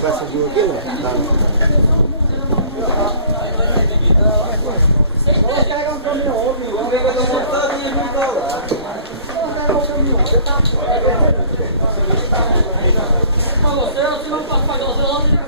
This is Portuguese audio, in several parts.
vai subir aqui, né? Vocês caminhão, que eu vou.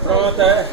Pronto, é.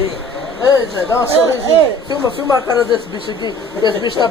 Esse? Ei, Zé, dá uma sorrisinha. Filma, filma a cara desse bicho aqui. Esse bicho tá...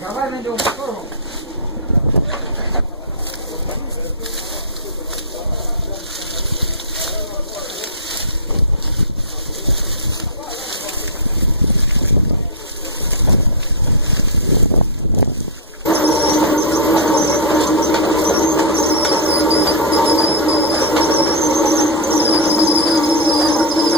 Já vai vender um cachorro?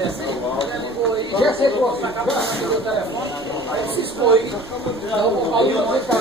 Já sei, pô, sacava o telefone, aí se expõe. Então, o